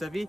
सभी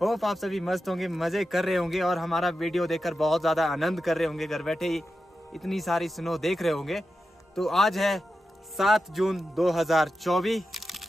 होप आप सभी मस्त होंगे, मज़े कर रहे होंगे और हमारा वीडियो देखकर बहुत ज़्यादा आनंद कर रहे होंगे। घर बैठे ही इतनी सारी स्नो देख रहे होंगे। तो आज है सात जून 2024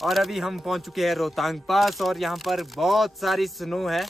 और अभी हम पहुँच चुके हैं रोहतांग पास और यहाँ पर बहुत सारी स्नो है।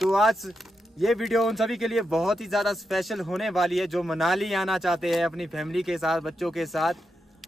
तो आज ये वीडियो उन सभी के लिए बहुत ही ज़्यादा स्पेशल होने वाली है जो मनाली आना चाहते हैं अपनी फैमिली के साथ, बच्चों के साथ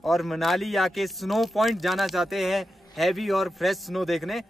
और मनाली आके स्नो पॉइंट जाना चाहते हैं हैवी और फ्रेश स्नो देखने।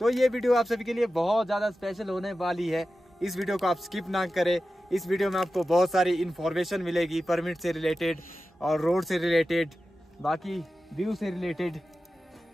तो ये वीडियो आप सभी के लिए बहुत ज़्यादा स्पेशल होने वाली है। इस वीडियो को आप स्किप ना करें। इस वीडियो में आपको बहुत सारी इन्फॉर्मेशन मिलेगी परमिट से रिलेटेड और रोड से रिलेटेड बाकी व्यू से रिलेटेड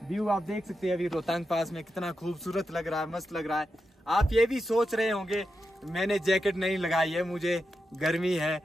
व्यू आप देख सकते हैं अभी रोहतांग पास में, कितना खूबसूरत लग रहा है, मस्त लग रहा है। आप ये भी सोच रहे होंगे, मैंने जैकेट नहीं लगाई है, मुझे गर्मी है।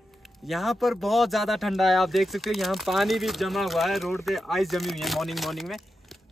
यहाँ पर बहुत ज़्यादा ठंडा है, आप देख सकते हो, यहाँ पानी भी जमा हुआ है, रोड पे आइस जमी हुई है मॉर्निंग मॉर्निंग में।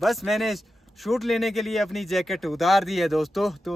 बस मैंने शूट लेने के लिए अपनी जैकेट उतार दी है दोस्तों। तो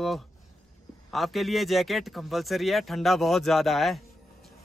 आपके लिए जैकेट कंपलसरी है ठंडा बहुत ज़्यादा है।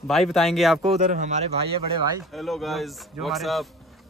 भाई बताएँगे आपको उधर हमारे भाई है बड़े भाई। हेलो गाइस व्हाट्सअप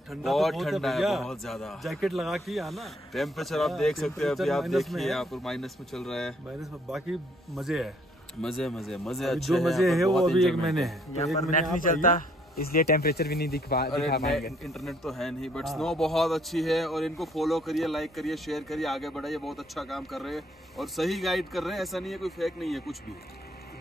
ठंडा बहुत तो बहुत है ठंडा है बहुत ज़्यादा। जैकेट लगा के आना टेम्परेचर आप देख सकते हैं अभी आप देखिए यहाँ पर माइनस में चल रहा है। माइनस में बाकी मज़े है। मज़े मज़े मज़े अच्छे जो मज़े है वो अभी एक महीने है। है। तो यहाँ पर नेट नहीं चलता। इसलिए टेम्परेचर भी नहीं दिख पा दिखा पाएँगे। इंटरनेट तो है नहीं बट हाँ। स्नो बहुत अच्छी है और इनको फॉलो करिए लाइक करिए शेयर करिए आगे बढ़ाइए बहुत अच्छा काम कर रहे हैं और सही गाइड कर रहे हैं ऐसा नहीं है कोई फेक नहीं है कुछ भी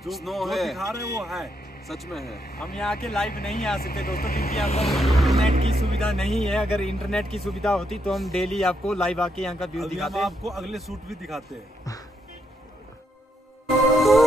जो स्नो जो है। दिखा रहे वो है। सच में है। हम यहाँ के लाइव नहीं आ सकते दोस्तों क्योंकि यहाँ पर इंटरनेट की सुविधा नहीं है। अगर इंटरनेट की सुविधा होती तो हम डेली आपको लाइव आके यहाँ का व्यू हम दिखाते। आपको अगले सूट भी दिखाते हैं।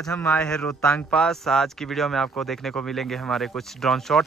आज हम आए हैं रोहतांग पास। आज की वीडियो में आपको देखने को मिलेंगे हमारे कुछ ड्रोन शॉट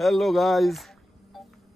हेलो गाइस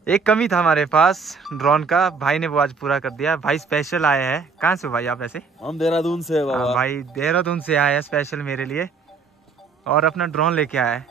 एक कमी था हमारे पास ड्रोन का। भाई ने वो आज पूरा कर दिया। भाई स्पेशल आए हैं। कहाँ से भाई आप ऐसे हम देहरादून से हाँ, बाबा। भाई देहरादून से आए हैं स्पेशल मेरे लिए। और अपना ड्रोन लेके आए हैं।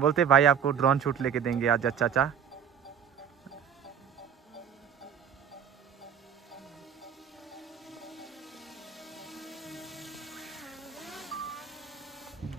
बोलते भाई आपको ड्रोन शूट लेके देंगे आज अच्छा अच्छा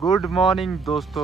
गुड मॉर्निंग दोस्तों।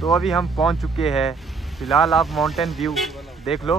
तो अभी हम पहुँच चुके हैं फ़िलहाल आप माउंटेन व्यू देख लो,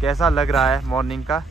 कैसा लग रहा है मॉर्निंग का।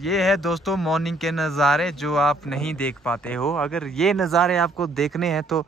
ये है दोस्तों मॉर्निंग के नज़ारे जो आप नहीं देख पाते हो। अगर ये नज़ारे आपको देखने हैं तो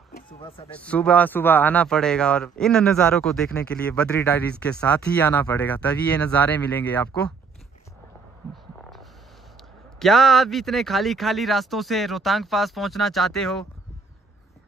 सुबह सुबह आना पड़ेगा और इन नज़ारों को देखने के लिए बद्री डायरीज के साथ ही आना पड़ेगा, तभी ये नज़ारे मिलेंगे आपको। क्या आप भी इतने खाली खाली रास्तों से रोहतांग पास पहुँचना चाहते हो?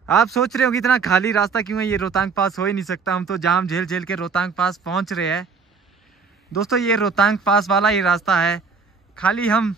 आप सोच रहे हो कि इतना खाली रास्ता क्यों है? ये रोहतांग पास हो ही नहीं सकता। हम तो जाम झेल झेल के रोहतांग पास पहुँच रहे हैं। दोस्तों, ये रोहतांग पास वाला ही रास्ता है। खाली हम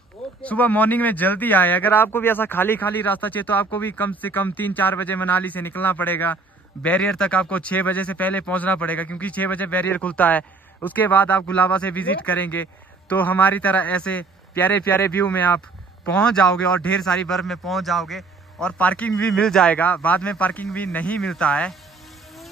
सुबह मॉर्निंग में जल्दी आए। अगर आपको भी ऐसा खाली खाली रास्ता चाहिए तो आपको भी कम से कम तीन चार बजे मनाली से निकलना पड़ेगा। बैरियर तक आपको छः बजे से पहले पहुँचना पड़ेगा, क्योंकि छः बजे बैरियर खुलता है। उसके बाद आप गुलाबा से विज़िट करेंगे। तो हमारी तरह ऐसे प्यारे प्यारे व्यू में आप पहुँच जाओगे और ढेर सारी बर्फ़ में पहुँच जाओगे और पार्किंग भी मिल जाएगा। बाद में पार्किंग भी नहीं मिलता है।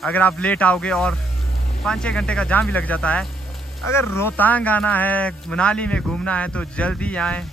अगर आप लेट आओगे और पाँच छः घंटे का जाम भी लग जाता है अगर रोहतांग आना है मनाली में घूमना है तो जल्दी आए।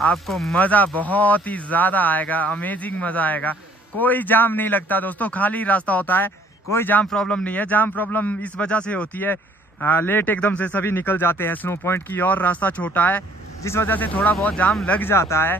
आपको मज़ा बहुत ही ज़्यादा आएगा अमेजिंग मज़ा आएगा। कोई जाम नहीं लगता दोस्तों खाली रास्ता होता है। कोई जाम प्रॉब्लम नहीं है। जाम प्रॉब्लम इस वजह से होती है आ, लेट एकदम से सभी निकल जाते हैं स्नो पॉइंट की और रास्ता छोटा है। जिस वजह से थोड़ा बहुत जाम लग जाता है।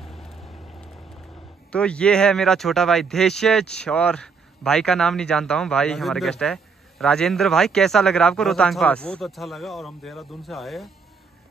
तो ये है मेरा छोटा भाई देशेज और भाई का नाम नहीं जानता हूँ भाई हमारे गेस्ट है। राजेंद्र भाई कैसा लग रहा है आपको रोहतांग अच्छा- पास? बहुत अच्छा लगा और हम देहरादून से आए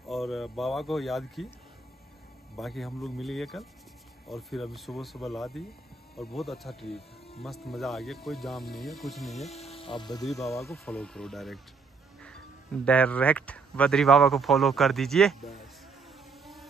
और बाबा को याद की। बाकी हम लोग मिलेंगे कल और फिर अभी सुबह सुबह ला दिए और बहुत अच्छा ट्रिप मस्त मज़ा आ गया कोई जाम नहीं है कुछ नहीं है। आप बद्री बाबा को फॉलो करो डायरेक्ट डायरेक्ट बद्री बाबा को फॉलो कर दीजिए।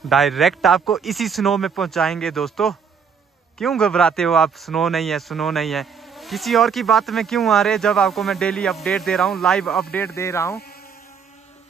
डायरेक्ट आपको इसी स्नो में पहुंचाएँगे दोस्तों। क्यों घबराते हो आप? स्नो नहीं है, स्नो नहीं है। किसी और की बात में क्यों आ रहे जब आपको मैं डेली अपडेट दे रहा हूँ, लाइव अपडेट दे रहा हूँ।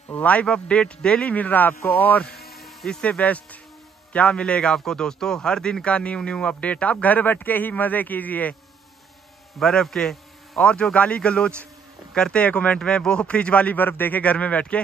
लाइव अपडेट डेली मिल रहा है आपको और इससे बेस्ट क्या मिलेगा आपको दोस्तों? हर दिन का न्यू न्यू अपडेट। आप घर बैठ के ही मज़े कीजिए, बर्फ़ के। और जो गाली गलोच करते हैं कमेंट में, वो फ्रिज वाली बर्फ़ देखे घर में बैठ के।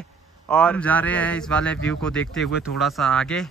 और हम जा रहे हैं इस वाले व्यू को देखते हुए थोड़ा सा आगे।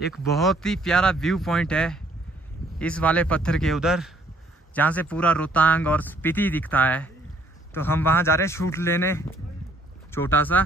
एक बहुत ही प्यारा व्यू पॉइंट है इस वाले पत्थर के उधर जहाँ से पूरा रोहतांग और स्पीति दिखता है। तो हम वहाँ जा रहे हैं शूट लेने छोटा सा।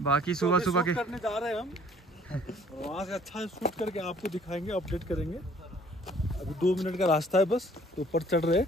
बाकी सुबह तो सुबह के करने जा रहे हैं हम। वहाँ से अच्छा शूट करके आपको दिखाएँगे अपडेट करेंगे। अभी दो मिनट का रास्ता है बस तो ऊपर चढ़ रहे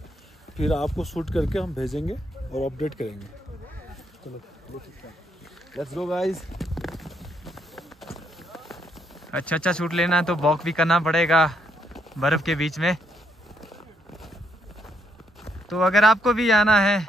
फिर आपको शूट करके हम भेजेंगे और अपडेट करेंगे। चलो। लेट्स गो गाइस अच्छा अच्छा शूट लेना है तो वॉक भी करना पड़ेगा बर्फ़ के बीच में। तो अगर आपको भी आना है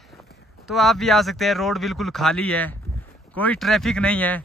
तो आप भी आ सकते हैं। रोड बिल्कुल खाली है, कोई ट्रैफ़िक नहीं है।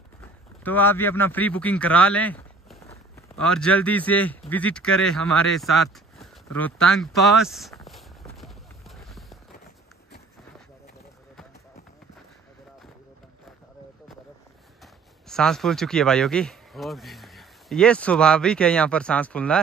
तो आप भी अपना प्री बुकिंग करा लें और जल्दी से विज़िट करें हमारे साथ रोहतांग पास सांस फूल चुकी है भाइयों की। ये स्वाभाविक है यहाँ पर सांस फूलना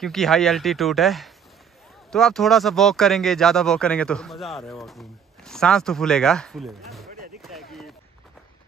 क्योंकि हाई एल्टीट्यूड है। तो आप थोड़ा सा वॉक करेंगे ज़्यादा वॉक करेंगे तो मज़ा आ रहा है में। सांस तो फूलेगा।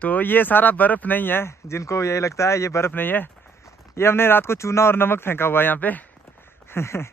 तो ये सारा बर्फ़ नहीं है जिनको ये लगता है ये बर्फ़ नहीं है। ये हमने रात को चूना और नमक फेंका हुआ है यहाँ पे।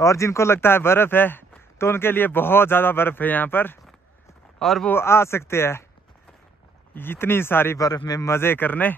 और जिनको लगता है बर्फ़ है तो उनके लिए बहुत ज़्यादा बर्फ़ है यहाँ पर। और वो आ सकते हैं। इतनी सारी बर्फ़ में मज़े करने।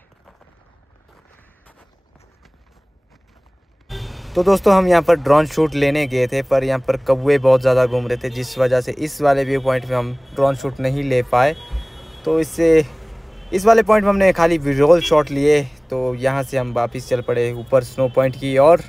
तो दोस्तों, हम यहाँ पर ड्रोन शूट लेने गए थे, पर यहाँ पर कौए बहुत ज़्यादा घूम रहे थे, जिस वजह से इस वाले व्यू पॉइंट में हम ड्रोन शूट नहीं ले पाए। तो इससे, इस वाले पॉइंट में हमने खाली विजुअल शॉट लिए तो यहाँ से हम वापस चल पड़े ऊपर स्नो पॉइंट की और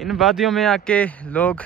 इन वादियों में आके लोग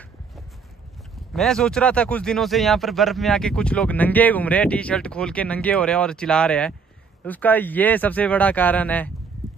मैं सोच रहा था कुछ दिनों से यहाँ पर बर्फ़ में आके कुछ लोग नंगे घूम रहे हैं टी शर्ट खोल के नंगे हो रहे हैं और चिल्ला रहे हैं। उसका ये सबसे बड़ा कारण है।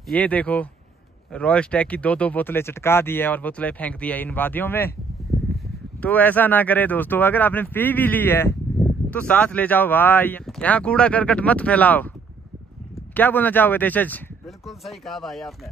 ये देखो रॉयल स्टैग की दो दो बोतलें चटका दी है और बोतलें फेंक दी है इन वादियों में। तो ऐसा ना करे दोस्तों, अगर आपने पी भी ली है तो साथ ले जाओ भाई। यहाँ कूड़ा करकट मत फैलाओ। क्या बोलना चाहोगे देशज बिल्कुल सही कहा भाई आपने।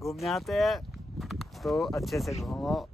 घूमने आते हैं तो अच्छे से घूमो।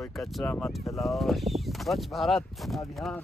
कोई कचरा मत फैलाओ। स्वच्छ भारत अभियान।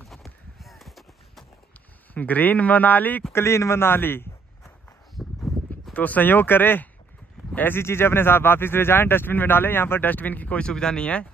Green Manali, clean Manali. तो संयोग करे। ऐसी चीज़ें अपने साथ वापस ले जाएँ, डस्टबिन में डालें। यहाँ पर डस्टबिन की कोई सुविधा नहीं है।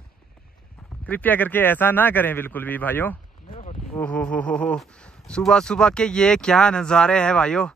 कृपया करके ऐसा ना करें बिल्कुल भी, भाइयों। ओहो, हो हो हो। सुबह सुबह के ये क्या नज़ारे हैं, भाइयों।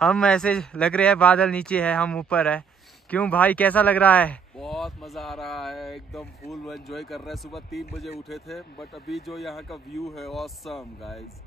हम ऐसे लग रहे हैं, बादल नीचे है, हम ऊपर है। क्यों भाई कैसा लग रहा है? बहुत मज़ा आ रहा है एकदम फुल एंजॉय कर रहे हैं। सुबह तीन बजे उठे थे बट अभी जो यहाँ का व्यू है ऑसम गाइस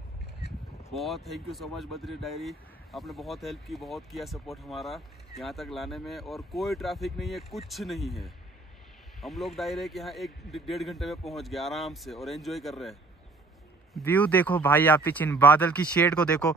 बहुत thank you so much Badri diary आपने बहुत हेल्प की बहुत किया सपोर्ट हमारा यहाँ तक लाने में और कोई ट्रैफ़िक नहीं है कुछ नहीं है। हम लोग डायरेक्ट यहाँ एक डेढ़ घंटे में पहुँच गए आराम से और एंजॉय कर रहे हैं। व्यू देखो भाई आप पीछे बादल की शेड को देखो।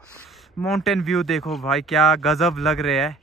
माउंटेन व्यू देखो भाई क्या गजब लग रहे हैं।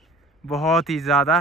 बहुत ही ज़्यादा।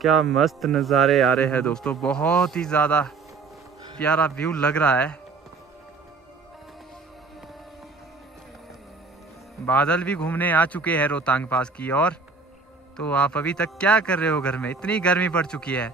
क्या मस्त नज़ारे आ रहे हैं दोस्तों। बहुत ही ज़्यादा प्यारा व्यू लग रहा है। बादल भी घूमने आ चुके हैं रोहतांग पास की और तो आप अभी तक क्या कर रहे हो घर में? इतनी गर्मी पड़ चुकी है।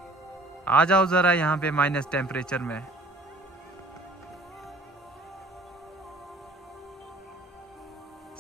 आ जाओ ज़रा यहाँ पे माइनस टेम्परेचर में।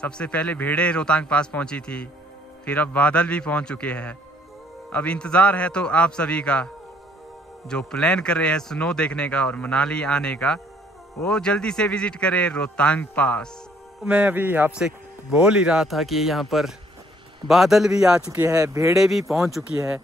सबसे पहले भेड़े रोहतांग पास पहुँची थी, फिर अब बादल भी पहुँच चुके हैं। अब इंतज़ार है तो आप सभी का जो प्लान कर रहे हैं स्नो देखने का और मनाली आने का वो जल्दी से विज़िट करें रोहतांग पास। मैं अभी आपसे बोल ही रहा था कि यहाँ पर बादल भी आ चुके हैं भेड़े भी पहुँच चुकी है।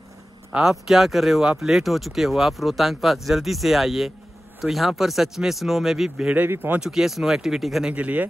आप क्या कर रहे हो? आप लेट हो चुके हो। आप रोहतांग पास जल्दी से आइए। तो यहाँ पर सच में स्नो में भी भेड़े भी पहुँच चुकी है स्नो एक्टिविटी करने के लिए।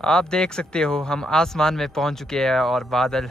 आप देख सकते हो हम आसमान में पहुँच चुके हैं और बादल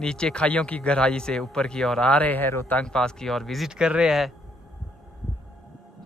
नीचे खाइयों की गहराई से ऊपर की ओर आ रहे हैं, रोहतांग पास की ओर विज़िट कर रहे हैं।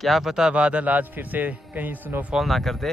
क्या पता बादल आज फिर से कहीं स्नोफॉल ना कर दे।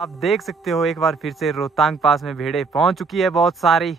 आप देख सकते हो, एक बार फिर से रोहतांग पास में भेड़े पहुँच चुकी है बहुत सारी।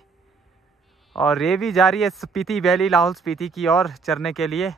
और ये भी जा रही है स्पीति वैली, लाहौल स्पीति की ओर चरने के लिए।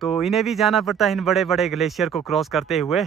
तो इन्हें भी जाना पड़ता है इन बड़े बड़े ग्लेशियर को क्रॉस करते हुए।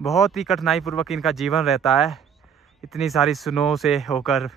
बहुत ही कठिनाई पूर्वक इनका जीवन रहता है। इतनी सारी स्नो से होकर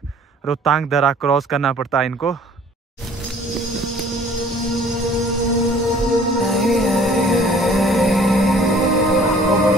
रोहतांग दरा क्रॉस करना पड़ता है इनको।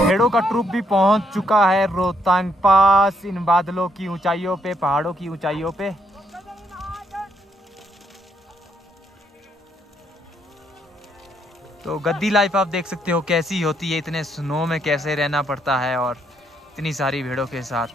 भेड़ों का ट्रुप भी पहुँच चुका है रोहतांग, पास इन बादलों की ऊंचाइयों पे, पहाड़ों की ऊंचाइयों पे। तो गद्दी लाइफ आप देख सकते हो कैसी होती है, इतने स्नो में कैसे रहना पड़ता है और इतनी सारी भेड़ों के साथ।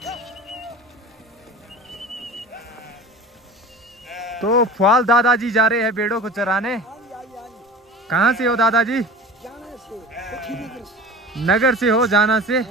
तो फुआल दादाजी जा रहे हैं भेड़ों को चराने। कहाँ से हो दादाजी? नगर से हो, जाना से?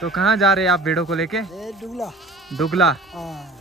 तो कहाँ जा रहे हैं आप भेड़ों को लेके? डुगला। दुगला हाँ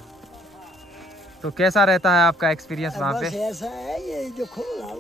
तो कैसा रहता है आपका एक्सपीरियंस वहाँ पे? ऐसा है, ये खोला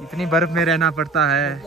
इतनी बर्फ़ में रहना पड़ता है।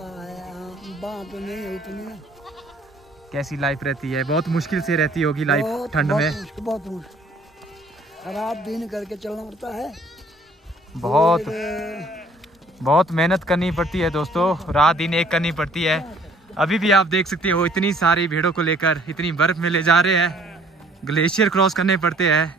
कैसी लाइफ रहती है? बहुत मुश्किल से रहती होगी लाइफ ठंड में। बहुत रात दिन करके चलना पड़ता है। बहुत बहुत मेहनत करनी पड़ती है दोस्तों। रात दिन एक करनी पड़ती है। अभी भी आप देख सकते हो इतनी सारी भीड़ों को लेकर इतनी बर्फ़ में ले जा रहे हैं। ग्लेशियर क्रॉस करने पड़ते हैं।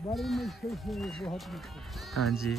हाँ जी।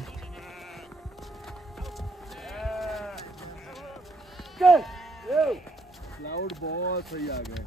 क्लाउड बहुत सही आ गए।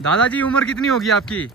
दादाजी उम्र कितनी होगी आपकी?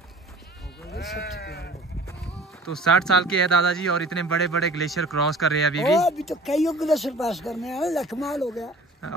तो साठ साल के है दादाजी और इतने बड़े बड़े ग्लेशियर क्रॉस कर रहे हैं अभी भी। अभी तो कई ग्लेशियर पास करने हैं लखमाल हो गया।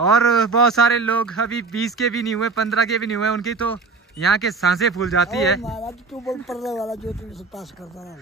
और बहुत सारे लोग अभी बीस के भी नहीं हुए पंद्रह के भी नहीं हुए उनकी तो यहाँ के साँसें फूल जाती है। महाराज तू वाला जो तुमसे पास करता रहा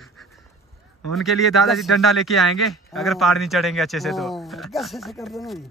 उनके लिए दादाजी डंडा लेके आएँगे अगर पहाड़ नहीं चढ़ेंगे अच्छे से तो। हाँ, गस से कर देना नहीं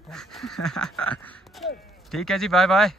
ठीक है जी बाय बाय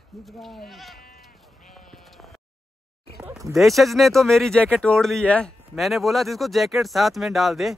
देशज ने तो मेरी जैकेट ओढ़ ली है। मैंने बोला जिसको जैकेट साथ में डाल दे।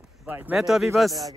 मैं तो अभी बस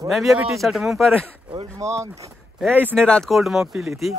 मैं भी अभी टी शर्ट मुँह पर। ओल्ड मॉन्क ए इसने रात कोल्ड मॉक पी ली थी।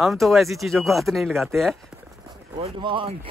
हम तो ऐसी चीज़ों को हाथ नहीं लगाते हैं। ओल्ड मॉन्क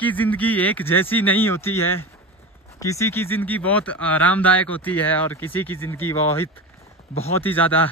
की ज़िंदगी एक जैसी नहीं होती है। किसी की ज़िंदगी बहुत आरामदायक होती है और किसी की ज़िंदगी बहुत बहुत ही ज़्यादा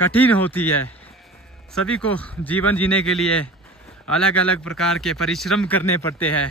कठिन होती है। सभी को जीवन जीने के लिए अलग अलग प्रकार के परिश्रम करने पड़ते हैं।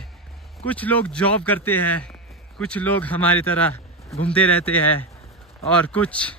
कुछ लोग जॉब करते हैं कुछ लोग हमारी तरह घूमते रहते हैं और कुछ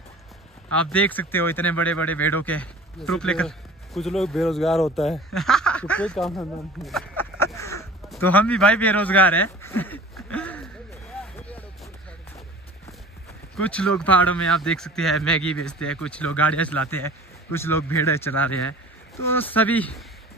आप देख सकते हो इतने बड़े बड़े भेड़ों के ट्रुप लेकर। कुछ लोग बेरोजगार होता है। तो कोई काम धंधा नहीं है। तो हम भी भाई बेरोजगार हैं। कुछ लोग पहाड़ों में, आप देख सकते हैं, मैगी बेचते हैं, कुछ लोग गाड़ियाँ चलाते हैं, कुछ लोग भेड़ें चला रहे हैं। तो सभी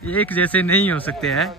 एक जैसे नहीं हो सकते हैं।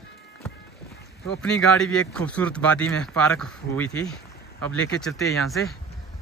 तो अपनी गाड़ी भी एक खूबसूरत वादी में पार्क हुई थी। अब लेके चलते हैं यहाँ से,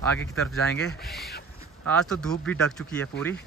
आगे की तरफ़ जाएँगे। आज तो धूप भी ढक चुकी है पूरी।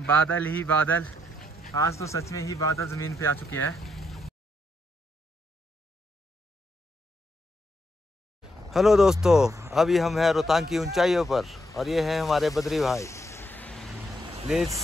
बादल ही बादल, आज तो सच में ही बादल ज़मीन पे आ चुके हैं। हेलो दोस्तों अभी हम हैं रोहतांग की ऊंचाइयों पर और ये हैं हमारे बद्री भाई। प्लीज़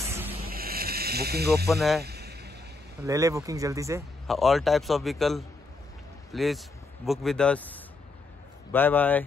बुकिंग ओपन है। ले ले बुकिंग जल्दी से। All types of vehicle please book with us bye bye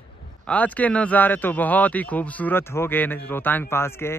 आज के नज़ारे तो बहुत ही खूबसूरत हो गए रोहतांग पास के।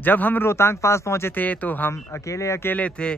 जब हम रोहतांग पास पहुँचे थे तो हम अकेले अकेले थे।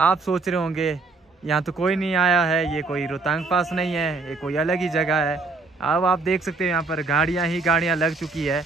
आप सोच रहे होंगे यहाँ तो कोई नहीं आया है ये कोई रोहतांग पास नहीं है ये कोई अलग ही जगह है। अब आप देख सकते हैं यहाँ पर गाड़ियाँ ही गाड़ियाँ लग चुकी है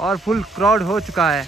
और फुल क्राउड हो चुका है।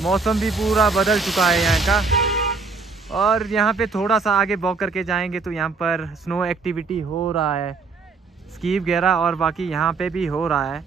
मौसम भी पूरा बदल चुका है यहाँ का। और यहाँ पे थोड़ा सा आगे वॉक करके जाएँगे तो यहाँ पर स्नो एक्टिविटी हो रहा है। स्की वगैरह और बाकी यहाँ पे भी हो रहा है।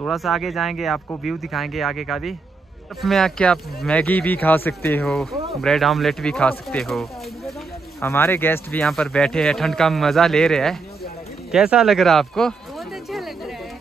थोड़ा सा आगे जाएँगे, आपको व्यू दिखाएँगे आगे का भी। में आके आप मैगी भी खा सकते हो ब्रेड ऑमलेट भी खा सकते हो। हमारे गेस्ट भी यहाँ पर बैठे हैं, ठंड का मज़ा ले रहे हैं। कैसा लग रहा आपको बहुत अच्छा लग रहा है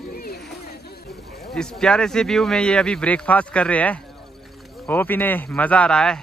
इस प्यारे से व्यू में ये अभी ब्रेकफास्ट कर रहे हैं। होप इन्हें मज़ा आ रहा है।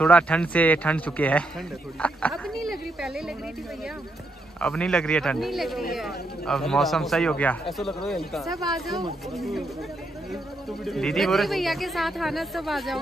थोड़ा ठंड से ठंड चुके हैं। अब नहीं लग रही पहले लग रही थी भैया। अब नहीं लग रही है ठंड। नहीं लग रही है। अब मौसम सही हो गया। सब आ जाओ। दीदी भैया के साथ आना सब आ जाओ।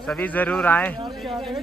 सभी ज़रूर आए।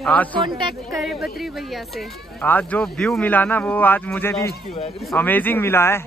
आज कांटेक्ट करें बद्री भैया से। आज जो व्यू मिला ना वो आज मुझे भी अमेजिंग मिला है।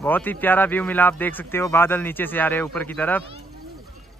बहुत ही प्यारा व्यू मिला आप देख सकते हो बादल नीचे से आ रहे हैं ऊपर की तरफ़।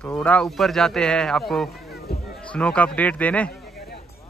थोड़ा ऊपर जाते हैं आपको स्नो का अपडेट देने।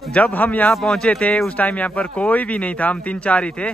जब हम यहाँ पहुँचे थे उस टाइम यहाँ पर कोई भी नहीं था हम तीन चार ही थे।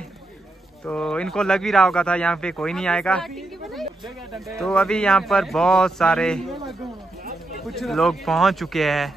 तो इनको लग भी रहा होगा था यहाँ पे कोई नहीं आएगा। तो अभी यहाँ पर बहुत सारे लोग पहुँच चुके हैं।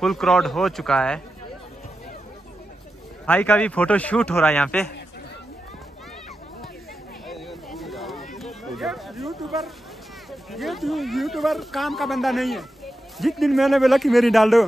फुल क्राउड हो चुका है। भाई का भी फ़ोटो शूट हो रहा है यहाँ पे। यूट्यूबर तो यूट्यूबर काम का बंदा नहीं है। जिस दिन मैंने बोला कि मेरी डाल दो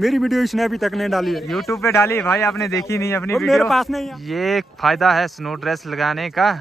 मेरी वीडियो इसने अभी तक नहीं डाली है। यूट्यूब पे डाली भाई आपने देखी नहीं अपनी वो मेरे पास नहीं है। ये फ़ायदा है स्नो ड्रेस लगाने का।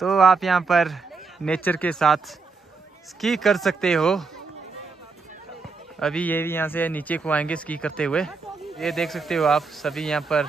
तो आप यहाँ पर नेचर के साथ स्की कर सकते हो। अभी ये भी यहाँ से नीचे को आएँगे स्की करते हुए। ये देख सकते हो आप सभी यहाँ पर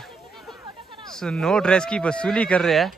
स्नो ड्रेस की वसूली कर रहे हैं।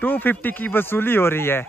250 की वसूली हो रही है।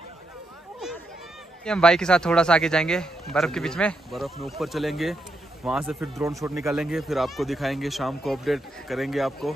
हम बाइक के साथ थोड़ा सा आगे जाएँगे बर्फ़ के बीच में। बर्फ़ में ऊपर चलेंगे वहाँ से फिर ड्रोन शॉट निकालेंगे फिर आपको दिखाएँगे शाम को अपडेट करेंगे आपको।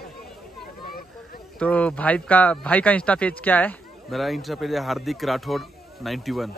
तो भाई का भाई का इंस्टा पेज क्या है? मेरा इंस्टा पेज है हार्दिक राठौड़ 91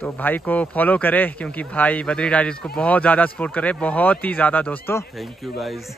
तो भाई को फॉलो करे क्योंकि भाई बद्री डायरीज को बहुत ज़्यादा सपोर्ट करे बहुत ही ज़्यादा दोस्तों। थैंक यू गाइस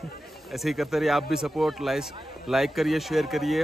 ऐसे ही करते रहिए आप भी सपोर्ट लाइक लाइक करिए शेयर करिए।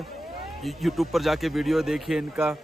यूट्यूब पर जाके वीडियो देखिए इनका।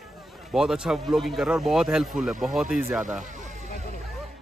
बहुत अच्छा ब्लॉगिंग कर रहा है और बहुत हेल्पफुल है बहुत ही ज़्यादा।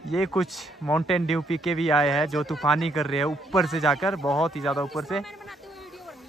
ये कुछ माउंटेन ड्यू पी के भी आए हैं जो तूफानी कर रहे हैं ऊपर से जाकर बहुत ही ज़्यादा ऊपर से।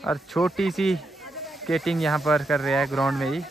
और छोटी सी स्केटिंग यहाँ पर कर रहे हैं ग्राउंड में ही।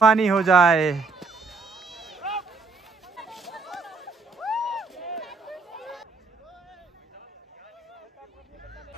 पानी हो जाए।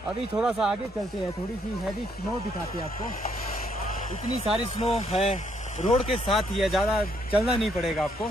अभी थोड़ा सा आगे चलते हैं, थोड़ी सी हैवी स्नो दिखाते हैं आपको। इतनी सारी स्नो है रोड के साथ ही है, ज़्यादा चलना नहीं पड़ेगा आपको।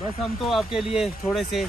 बस हम तो आपके लिए थोड़े से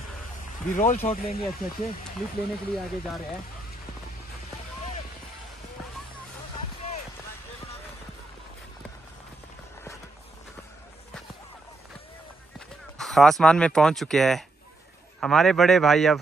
भी रोल शॉट लेंगे अच्छे अच्छे क्लिप लेने के लिए आगे जा रहे हैं। आसमान में पहुँच चुके हैं। हमारे बड़े भाई अब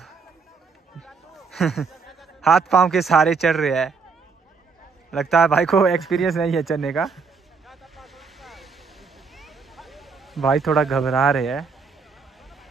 हाथ पाँव के सहारे चढ़ रहे हैं। लगता है भाई को एक्सपीरियंस नहीं है चढ़ने का। भाई थोड़ा घबरा रहे हैं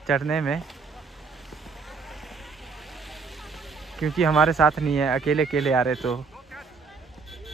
चढ़ने में। क्योंकि हमारे साथ नहीं है अकेले अकेले आ रहे तो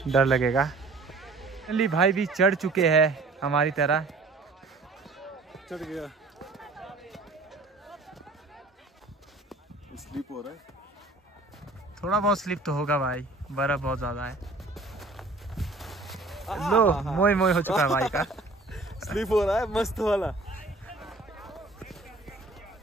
डर लगेगा। फाइनली भाई भी चढ़ चुके हैं हमारी तरह। चढ़ गया। स्लिप हो रहा है। थोड़ा बहुत स्लिप तो होगा भाई बर्फ़ बहुत ज़्यादा है। लो मोई मोई हो चुका है भाई का। स्लिप हो रहा है मस्त वाला।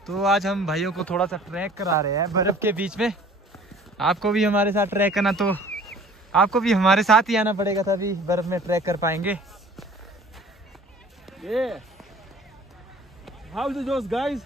तो आज हम भाइयों को थोड़ा सा ट्रैक करा रहे हैं बर्फ़ के बीच में। आपको भी हमारे साथ ट्रैक करना तो आपको भी हमारे साथ ही आना पड़ेगा तभी बर्फ़ में ट्रैक कर पाएँगे। ये। How is guys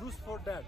juice for dad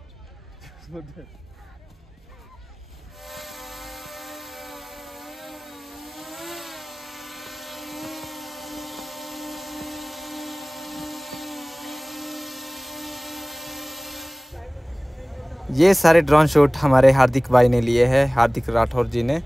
ये सारे ड्रोन शॉट हमारे हार्दिक भाई ने लिए हैं, हार्दिक राठौर जी ने।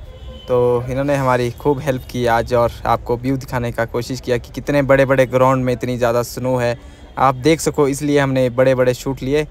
तो इन्होंने हमारी खूब हेल्प की आज और आपको व्यू दिखाने का कोशिश किया कि कितने बड़े बड़े ग्राउंड में इतनी ज़्यादा स्नो है। आप देख सको, इसलिए हमने बड़े बड़े शूट लिए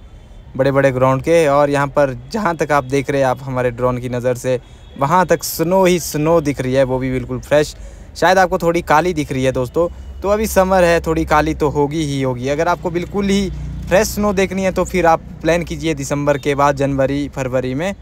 बड़े बड़े ग्राउंड के। और यहाँ पर जहाँ तक आप देख रहे हैं, आप हमारे ड्रोन की नज़र से, वहाँ तक स्नो ही स्नो दिख रही है, वो भी बिल्कुल फ्रेश शायद आपको थोड़ी काली दिख रही है दोस्तों। तो अभी समर है, थोड़ी काली तो होगी ही होगी। अगर आपको बिल्कुल ही फ्रेश स्नो देखनी है तो फिर आप प्लान कीजिए दिसंबर के बाद, जनवरी, फरवरी में।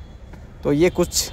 तो ये कुछ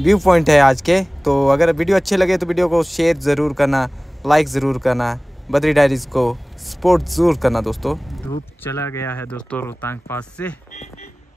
व्यू पॉइंट है आज के। तो अगर वीडियो अच्छे लगे तो वीडियो को शेयर ज़रूर करना, लाइक ज़रूर करना, बद्री डायरीज को सपोर्ट ज़रूर करना दोस्तों। धूप चला गया है दोस्तों रोहतांग पास से।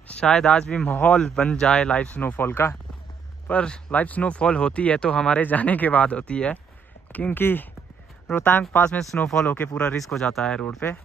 शायद आज भी माहौल बन जाए लाइव स्नोफॉल का। पर लाइव स्नोफॉल होती है तो हमारे जाने के बाद होती है, क्योंकि रोहतांग पास में स्नोफॉल होके पूरा रिस्क हो जाता है रोड पे।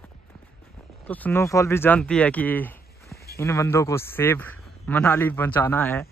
तो स्नोफॉल भी जानती है कि इन बंदों को सेब मनाली पहुंचाना है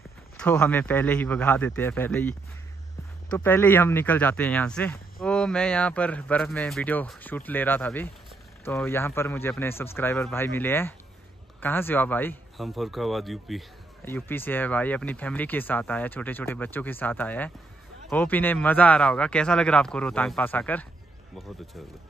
तो हमें पहले ही भगा देते हैं पहले ही। तो पहले ही हम निकल जाते हैं यहाँ से। तो मैं यहाँ पर बर्फ़ में वीडियो शूट ले रहा था अभी। तो यहाँ पर मुझे अपने सब्सक्राइबर भाई मिले हैं। कहाँ से हो आप भाई? हम फरुखाबाद यूपी। यूपी से है भाई अपनी फैमिली के साथ आया छोटे छोटे बच्चों के साथ आया है। होप इन्हें मज़ा आ रहा होगा। कैसा लग रहा है आपको रोहतांग पास आकर? बहुत अच्छा लगा।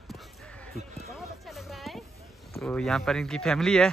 तो यहाँ पर इनकी फैमिली है।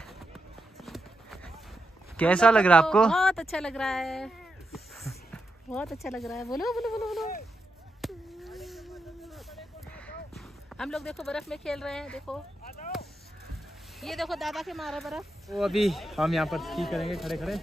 कैसा लग रहा है आपको? बहुत अच्छा लग रहा है। बहुत अच्छा लग रहा है। बोलो बोलो बोलो बोलो। हम लोग देखो बर्फ़ में खेल रहे हैं देखो। ये देखो दादा के मारा बर्फ़। तो अभी हम यहाँ पर स्की करेंगे खड़े खड़े।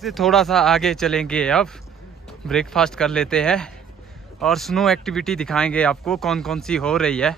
से थोड़ा सा आगे चलेंगे अब। ब्रेकफास्ट कर लेते हैं। और स्नो एक्टिविटी दिखाएँगे आपको कौन कौन सी हो रही है।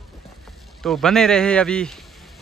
तो बने रहे अभी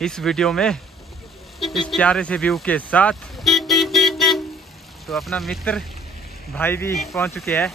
इस वीडियो में इस प्यारे से व्यू के साथ। तो अपना मित्र भाई भी पहुँच चुके हैं।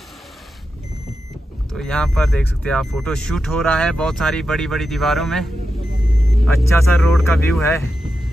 तो यहाँ पर देख सकते हैं आप फ़ोटो शूट हो रहा है बहुत सारी बड़ी बड़ी दीवारों में। अच्छा सा रोड का व्यू है।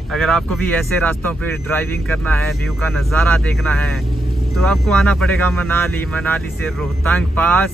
अगर आपको भी ऐसे रास्तों पे ड्राइविंग करना है व्यू का नज़ारा देखना है तो आपको आना पड़ेगा मनाली। मनाली से रोहतांग पास।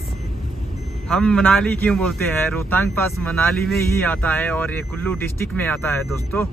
हम मनाली क्यों बोलते हैं? रोहतांग पास मनाली में ही आता है और ये कुल्लू डिस्ट्रिक्ट में आता है दोस्तों,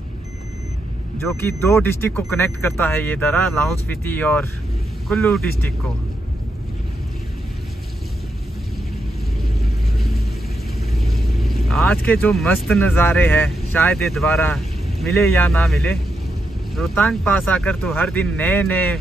जो कि दो डिस्ट्रिक्ट को कनेक्ट करता है ये दरा, लाहौल स्पीति और कुल्लू डिस्ट्रिक्ट को। आज के जो मस्त नज़ारे हैं, शायद ये दोबारा मिले या ना मिले, रोहतांग पास आकर तो हर दिन नए नए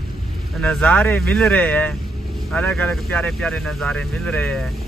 नज़ारे मिल रहे हैं अलग अलग प्यारे प्यारे नज़ारे मिल रहे हैं।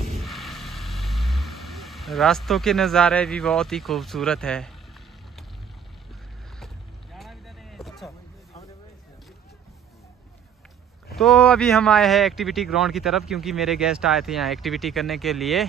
रास्तों के नज़ारे भी बहुत ही खूबसूरत है। तो अभी हम आए हैं एक्टिविटी ग्राउंड की तरफ़, क्योंकि मेरे गेस्ट आए थे यहाँ एक्टिविटी करने के लिए।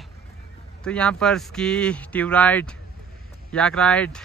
तो यहाँ पर ski tube ride yak ride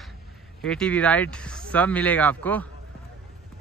ATV ride सब मिलेगा आपको।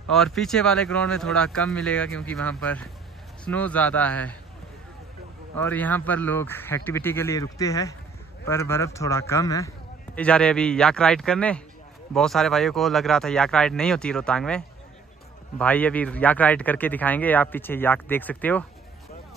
और पीछे वाले ग्राउंड में थोड़ा कम मिलेगा, क्योंकि वहाँ पर स्नो ज़्यादा है। और यहाँ पर लोग एक्टिविटी के लिए रुकते हैं। पर बर्फ़ थोड़ा कम है। ये जा रहे अभी याक राइड करने। बहुत सारे भाइयों को लग रहा था याक राइड नहीं होती रोहतांग में। भाई अभी याक राइड करके दिखाएँगे आप पीछे याक देख सकते हो।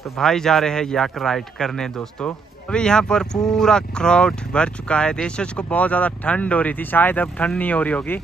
तो भाई जा रहे हैं याक राइड करने दोस्तों। अभी यहाँ पर पूरा क्राउड भर चुका है। देशज को बहुत ज़्यादा ठंड हो रही थी शायद अब ठंड नहीं हो रही होगी।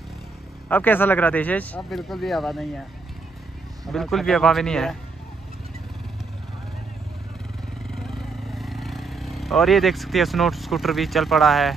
अब कैसा लग रहा है देशज? अब बिल्कुल भी हवा नहीं है। बिल्कुल भी हवा में नहीं है। और ये देख सकते हैं स्नो स्कूटर भी चल पड़ा है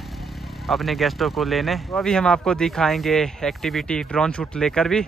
अपने गेस्टों को लेने। तो अभी हम आपको दिखाएँगे एक्टिविटी ड्रोन शूट लेकर भी।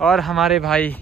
और हमारे भाई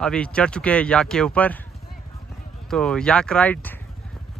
अभी चढ़ चुके हैं याक के ऊपर। तो याक राइड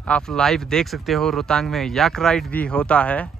आप लाइव देख सकते हो, रोहतांग में याक राइड भी होता है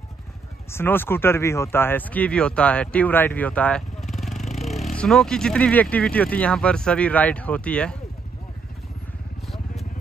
स्नो स्कूटर भी होता है स्की भी होता है ट्यूब राइड भी होता है। स्नो की जितनी भी एक्टिविटी होती है, यहाँ पर सभी राइड होती है।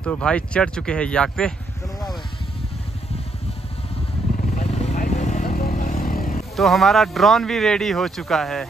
तो भाई चढ़ चुके हैं याक पे। तो हमारा ड्रोन भी रेडी हो चुका है।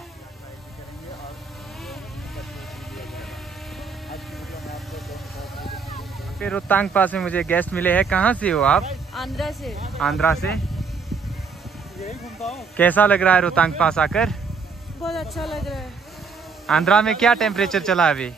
फिर रोहतांग पास में मुझे गेस्ट मिले हैं। कहाँ से हो आप? आंध्रा से। आंध्रा से। कैसा लग रहा है रोहतांग पास आकर? बहुत अच्छा लग रहा है। आंध्रा में क्या टेम्परेचर चला अभी?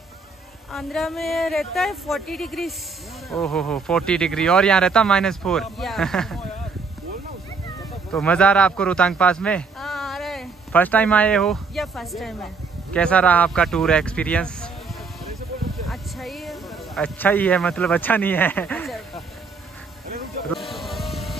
आंध्रा में रहता है फोर्टी डिग्री ओहो हो फोर्टी डिग्री और यहाँ रहता माइनस फोर तो मज़ा आ रहा आपको रोहतांग पास में? हाँ आ रहा है। फ़र्स्ट टाइम आए हो? या फ़र्स्ट टाइम है। कैसा रहा आपका टूर एक्सपीरियंस अच्छा ही है। अच्छा ही है मतलब अच्छा नहीं है। अच्छा।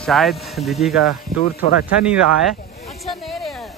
शायद दीदी का टूर थोड़ा अच्छा नहीं रहा है। अच्छा नहीं रहा है।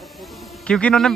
क्योंकि इन्होंने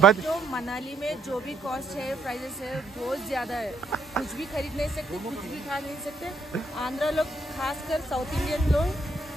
बद जो मनाली में जो भी कॉस्ट है प्राइसेस है बहुत ज़्यादा है। कुछ भी खरीद नहीं सकते कुछ भी खा नहीं सकते। आंध्रा लोग खासकर साउथ इंडियन लोग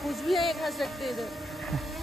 कुछ भी नहीं खा सकते इधर।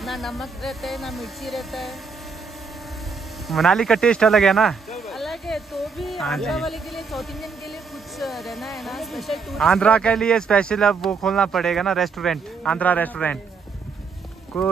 ना नमक रहता है ना मिर्ची रहता है। मनाली का टेस्ट अलग है ना? अलग है तो भी हाँ आंध्रा वाले के लिए साउथ इंडियन के लिए कुछ रहना है ना स्पेशल टूर आंध्रा के लिए स्पेशल अब वो खोलना पड़ेगा ना रेस्टोरेंट आंध्रा रेस्टोरेंट को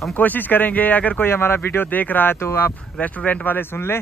हम कोशिश करेंगे अगर कोई हमारा वीडियो देख रहा है तो आप रेस्टोरेंट वाले सुन ले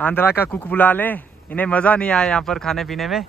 आंध्रा का कुक बुला ले। इन्हें मज़ा नहीं आया यहाँ पर खाने पीने में।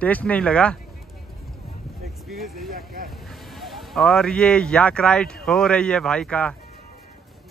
टेस्ट नहीं लगा। और ये याक राइड हो रही है भाई का।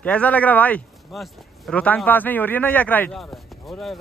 कैसा लग रहा भाई? मस्त। रोहतांग पास में ही हो रही है ना याक राइड हो। रहा है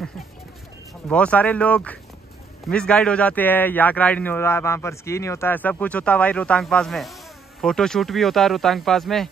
बहुत सारे लोग मिस गाइड हो जाते हैं याक राइड नहीं हो रहा है वहाँ पर स्की नहीं होता है सब कुछ होता है भाई रोहतांग पास में। फ़ोटो शूट भी होता है रोहतांग पास में।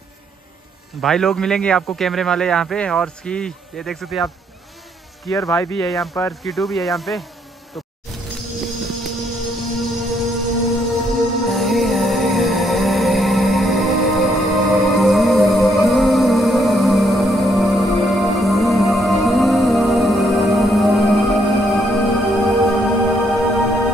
भाई लोग मिलेंगे आपको कैमरे वाले यहाँ पे और स्की ये देख सकते हैं आप स्कीयर भाई भी है यहाँ पर स्कीटू भी है यहाँ पे।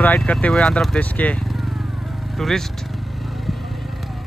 राइड करते हुए आंध्र प्रदेश के टूरिस्ट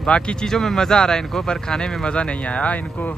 बाकी चीज़ों में मज़ा आ रहा है इनको, पर खाने में मज़ा नहीं आया। इनको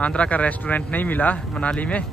आंध्रा का रेस्टोरेंट नहीं मिला मनाली में।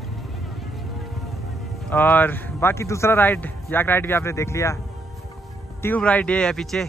और बाकी दूसरा राइड याक राइड भी आपने देख लिया। ट्यूब राइड ये है पीछे।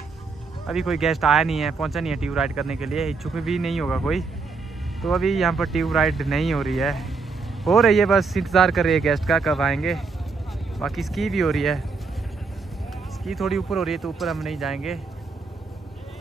अभी कोई गेस्ट आया नहीं है, पहुँचा नहीं है ट्यूब राइड करने के लिए। इच्छुक भी नहीं होगा कोई। तो अभी यहाँ पर ट्यूब राइड नहीं हो रही है। हो रही है, बस इंतज़ार कर रही है गेस्ट का, कब आएँगे। बाकी इसकी भी हो रही है। स्की थोड़ी ऊपर हो रही है तो ऊपर हम नहीं जाएँगे।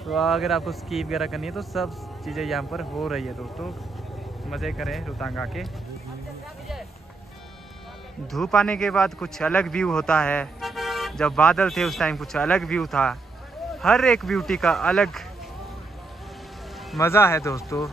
तो अगर आपको स्की वगैरह करनी है तो सब चीज़ें यहाँ पर हो रही है दोस्तों। मज़े करें रोहतांग आके। धूप आने के बाद कुछ अलग व्यू होता है। जब बादल थे उस टाइम कुछ अलग व्यू था। हर एक ब्यूटी का अलग मज़ा है दोस्तों।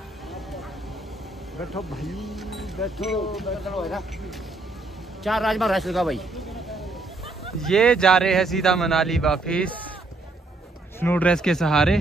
बैठो भाई, बैठो बैठो। चार राजमा भाई। ये जा रहे हैं सीधा मनाली वापिस। स्नो ड्रेस के सहारे।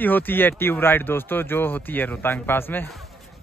ये होती है ट्यूब राइड दोस्तों, जो होती है रोहतांग पास में।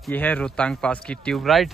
ये है रोहतांग पास की ट्यूब राइड।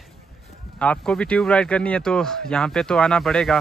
आपको भी ट्यूब राइड करनी है तो यहाँ पे तो आना पड़ेगा।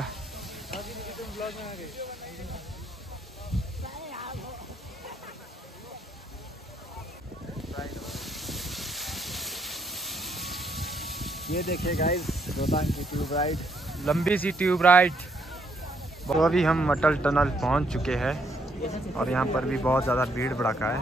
ये देखिए गाइस रोहतांग की ट्यूब राइड। लंबी सी ट्यूब राइड। तो अभी हम अटल टनल पहुँच चुके हैं और यहाँ पर भी बहुत ज़्यादा भीड़ भड़ाका है।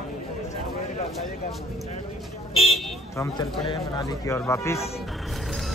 तो हम चल पड़े हैं मनाली की ओर वापस।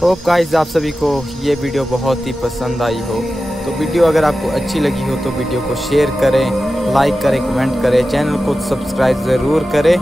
होप गाइस आप सभी को ये वीडियो बहुत ही पसंद आई हो। तो वीडियो अगर आपको अच्छी लगी हो तो वीडियो को शेयर करें लाइक करें कमेंट करें चैनल को सब्सक्राइब ज़रूर करें।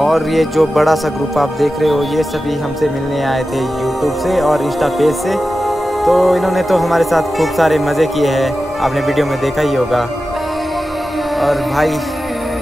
और ये जो बड़ा सा ग्रुप आप देख रहे हो, ये सभी हमसे मिलने आए थे यूट्यूब से और इंस्टा पेज से। तो इन्होंने तो हमारे साथ खूब सारे मज़े किए हैं। आपने वीडियो में देखा ही होगा। और भाई,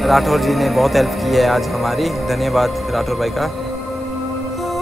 राठौर जी ने बहुत हेल्प की है आज हमारी। धन्यवाद राठौर भाई का।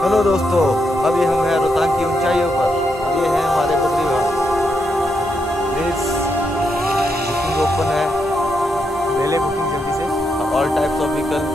हेलो दोस्तों अभी हम हैं रोहतांग की ऊंचाइयों पर। ये है हमारे बद्री बुकिंग ओपन है। ले ले बुकिंग जल्दी से। All types of vehicle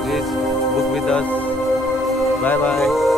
please book with us bye bye